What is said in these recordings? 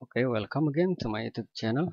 Okay, welcome again to my YouTube channel.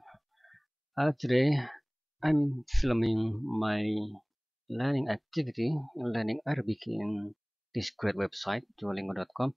Uh, today I'm filming my learning activity, learning Arabic in this great website, Duolingo.com.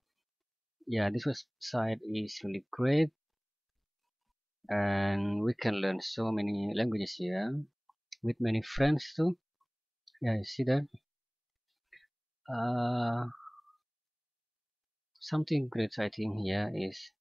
Yeah, this website is really great and we can learn so many languages here with many friends too. Yeah, you see that? Uh, something great I think here is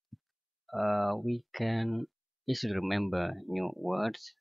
uh, we can easily remember new words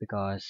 because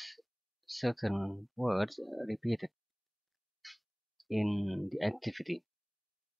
certain words repeated in the activity.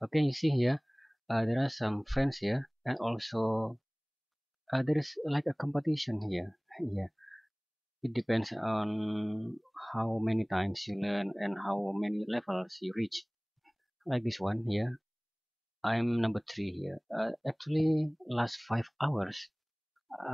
Okay you see here uh, there are some friends here and also uh, there is like a competition here yeah it depends on how many times you learn and how many levels you reach. Like this one here i'm number three here. Uh, actually last five hours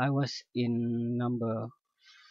i was in number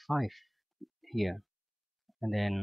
five here. And then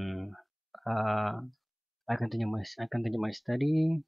uh, I continue my I continue my study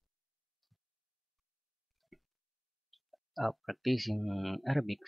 uh, practicing Arabic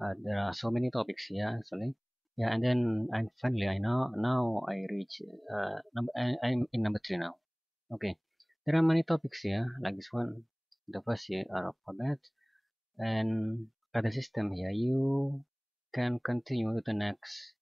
uh, there are so many topics here actually. Yeah and then I'm finally I know now I reach uh, number I'm in number three now. Okay there are many topics here like this one the first here are alphabet and other system here you can continue to the next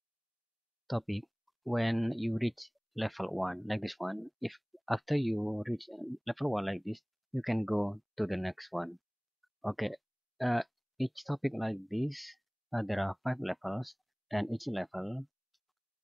topic when you reach level one. Like this one if after you reach level one like this you can go to the next one. Okay uh, each topic like this uh, there are five levels and each level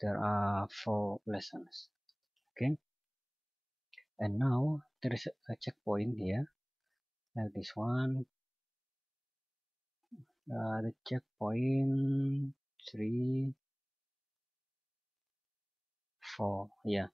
there are four lessons. Okay and now there is a checkpoint here. Like this one. Uh, the checkpoint three four. Yeah.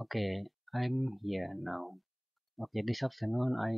Okay I'm here now. Okay this afternoon I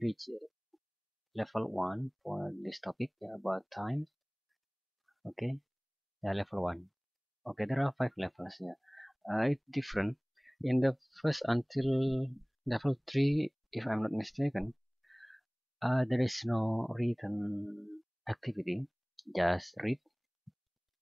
reach level one for this topic yeah, about time. Okay. Yeah level one. Okay there are five levels yeah. Uh, it's different in the first until level three if i'm not mistaken uh, there is no written activity. Just read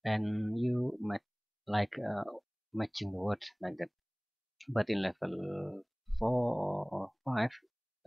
and you might like uh, matching the words like that. But in level four or five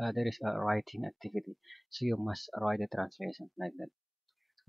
uh, there is a writing activity. So you must write the translation like that.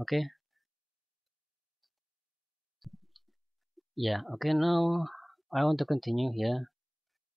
Okay? Yeah okay now I want to continue here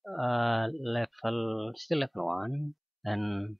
uh, level still level 1 and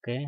okay.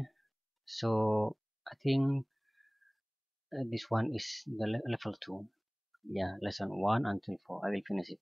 So I think uh, this one is the le level 2 yeah lesson 1 until 4 I will finish it.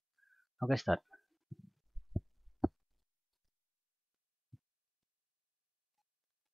Okay start.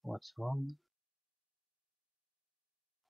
What's wrong?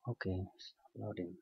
Okay loading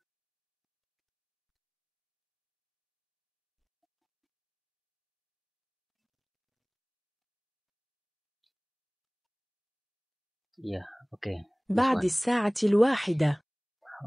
yeah okay بعد الساعة الواحدة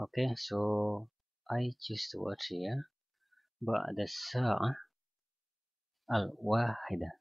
okay so I the word here بعد الساعة الواحدة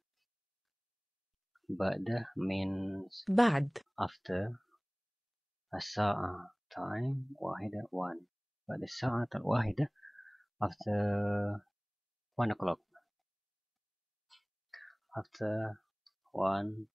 بعد means بعد after الساعة time واحدة one بعد الساعة الواحدة after one o'clock after one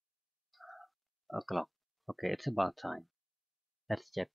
o'clock okay it's about time let's check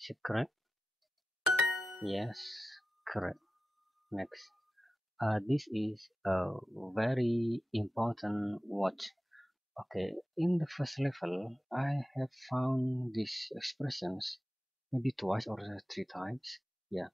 is it correct yes correct next uh, this is a very important watch okay in the first level I have found these expressions maybe twice or three times yeah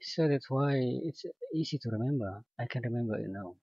so that's why it's easy to remember I can remember it now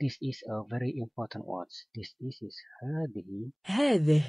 this is a very important word this is, is هذه هذه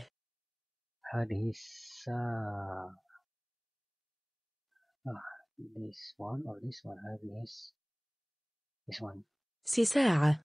هذه الساعة ah, this one or this one هذه is this one ساعة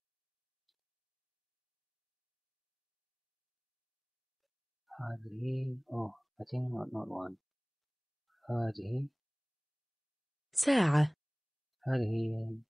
هذه oh I think not not one هذه ساعة هذه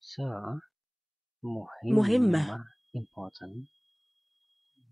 ساعة مهمة, مهمة. important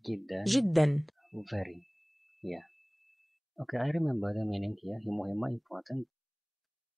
جدا جدا very Yeah. Okay, I remember the meaning here. Muhimma important.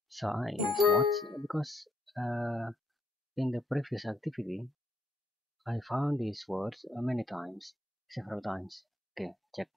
Sa'a is what? Because uh, in the previous activity, I found these words many times, several times. Okay, check.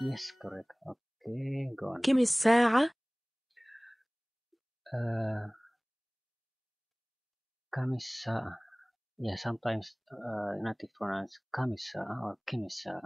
Yes, correct. Okay, go on. كم الساعة؟ Uh, kamisa. Yeah, sometimes uh, native pronounce kamisa or kimisa.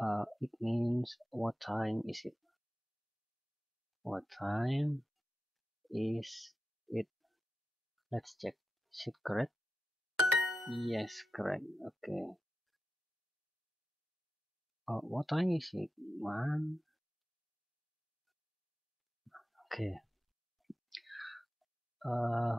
Uh, it means what time is it? What time is it? Let's check. Is it correct? Yes, correct. Okay. Uh, what time is it, man? Okay. Uh,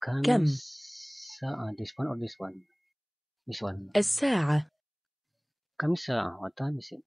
كم؟ kamisa. Uh, this one or this one? This one. الساعة Kamisa. What time is it?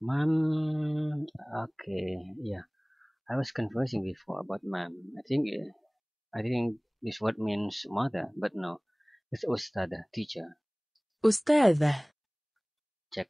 Ma'am. Okay. Yeah. I was confusing before about ma'am. I think uh, I think this word means mother, but no. It's ustada, teacher. أستاذة Check.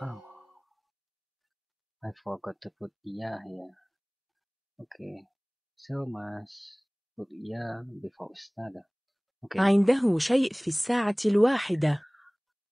Oh. I forgot to put ya here. Okay. So must put ya before ustada. Okay. عنده شيء في الساعة الواحدة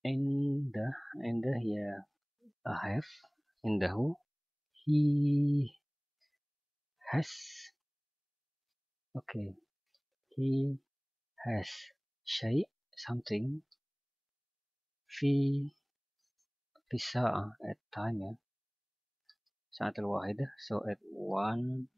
In the in the here I have in the who he has okay he has shay something في في الساعة at time yeah ساعة الواحدة so at one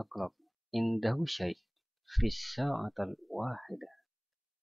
o'clock عنده شيء في الساعة الواحدة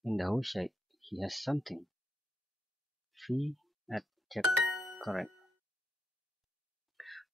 عنده شيء he has something في at check correct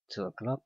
two o'clock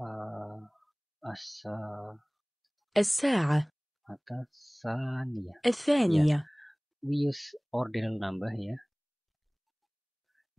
uh, الساعة الساعة الثانية الثانية we use ordinal number here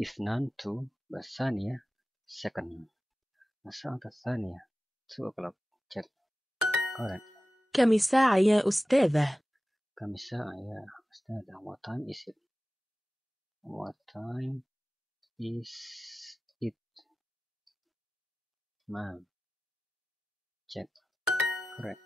اثنان two الثانية second الساعة الثانية two o'clock check correct كم الساعة يا أستاذة؟ كم الساعة يا أستاذ what time is it what time is it ma'am check correct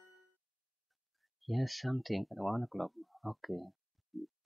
he has something at one o'clock okay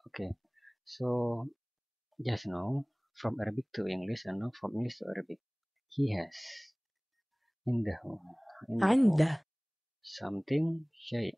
okay so just now from Arabic to English and now from English to Arabic he has عنده عنده عنده something شيء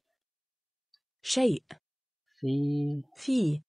شيء في في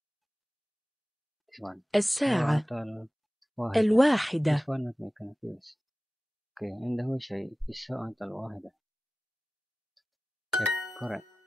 الساعة الواحدة.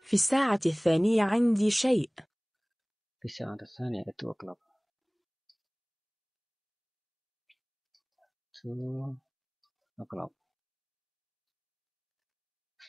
في الساعة الثانية عندي شيء. في الساعة الثانية at 2 o'clock 2 o'clock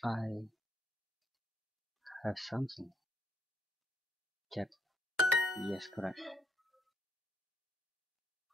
I have something. check yes correct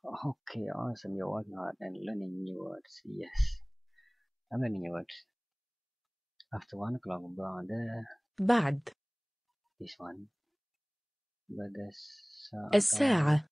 okay awesome you're working hard and learning new words yes I'm learning new words after 1 o'clock بعد بعد this one بعد الساعة الساعة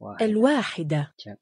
واحدة الواحدة check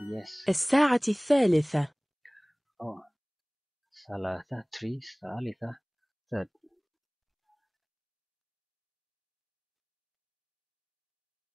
yes الساعة الثالثة oh ثلاثة three ثالثة third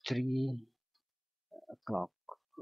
three O'clock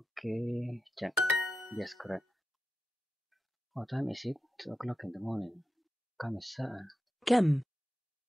okay check yes correct what time is it two o'clock in the morning كم الساعة كم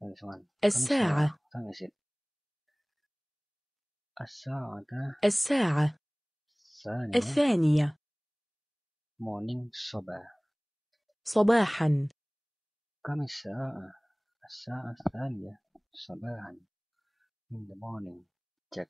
this one كم الساعة what time is it الساعة الساعة الثانية الثانية morning صباح صباحا كم الساعة الساعة الثانية صباحا in the morning check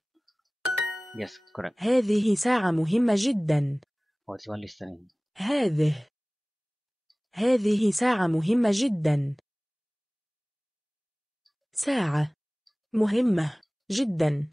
yes correct هذه ساعة مهمة جدا what's one listening هذه هذه ساعة مهمة جدا ساعة مهمة جدا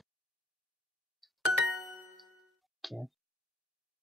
check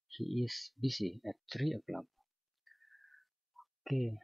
he is busy at three o'clock okay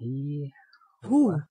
he هو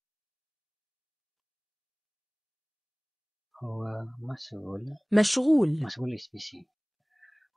هو مسؤول. مشغول. مسؤول is busy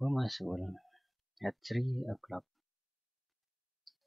هو مسؤول at 3 o'clock.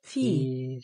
في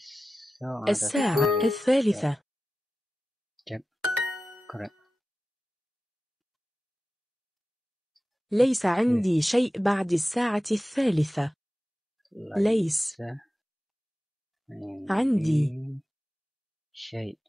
الساعة الثالثة. correct ليس عندي شيء بعد الساعة الثالثة. ليس. عندي شيء.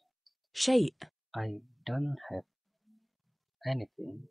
شيء. I don't have anything.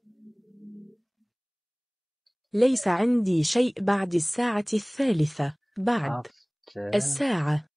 ليس عندي شيء بعد الساعة الثالثة. بعد after الساعة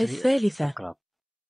الثالثة.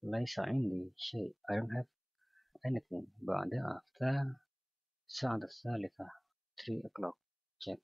ليس عندي شيء. I don't have anything. بعد after الساعة الثالثة. 3 o'clock. Check.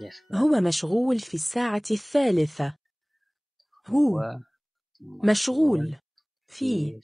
Yes. هو مشغول في الساعة الثالثة. هو مشغول في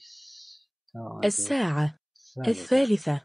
الساعة الثالثة.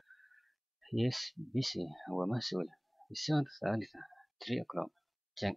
is busy هو مسؤول الساعة الثالثة 3 o'clock. check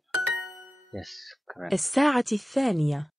yes correct. الساعة الثانية.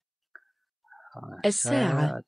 الساعة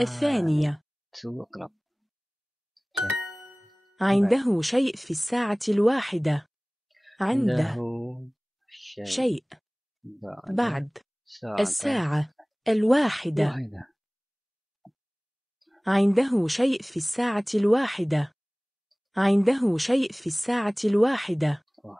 الثانية. 2 o'clock. عنده شيء في الساعة الواحدة. عنده شيء. بعد الساعة الواحدة. واحدة. عنده شيء في الساعة الواحدة. عنده شيء في الساعة الواحدة. Oh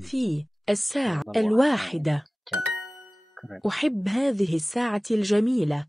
في الساعة الواحدة. الواحدة أحب هذه الساعة الجميلة.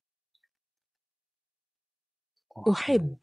أحب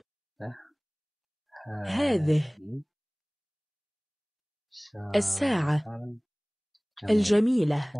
هذه الساعة الجميلة.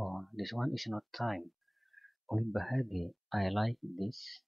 أحب هذه I like this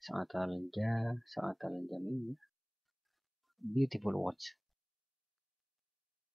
ساعة الجا ساعة الجميلة beautiful watch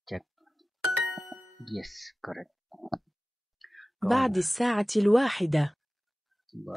check yes correct بعد. الساعة الواحدة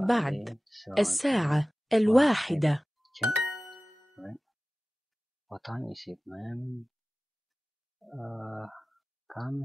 بعد الساعة الواحدة what time is it man uh, كم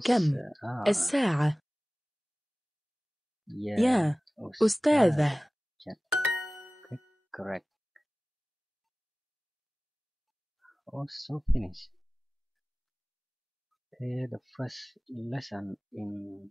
Yeah. yeah. Usted. usted. Okay, correct. Also oh, finished. Eh, okay, the first lesson in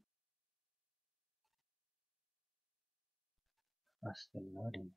as the loading.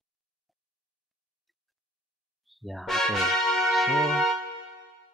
Yeah, okay. So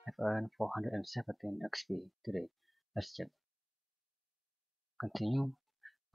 I've earned 417 XP today. Let's check. Continue.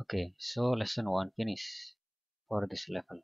Okay so lesson 1 finish for this level.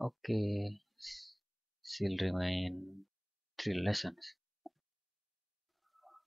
Okay still remain three lessons.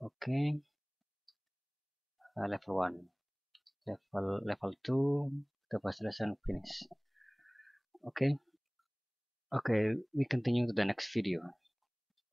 Okay uh, level 1 level level 2 the first lesson finish. Okay okay we continue to the next video.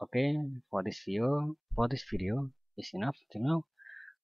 Okay for this video for this video is enough to know.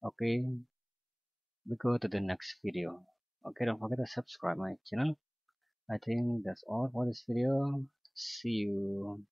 Okay we go to the next video. Okay don't forget to subscribe my channel. I think that's all for this video. See you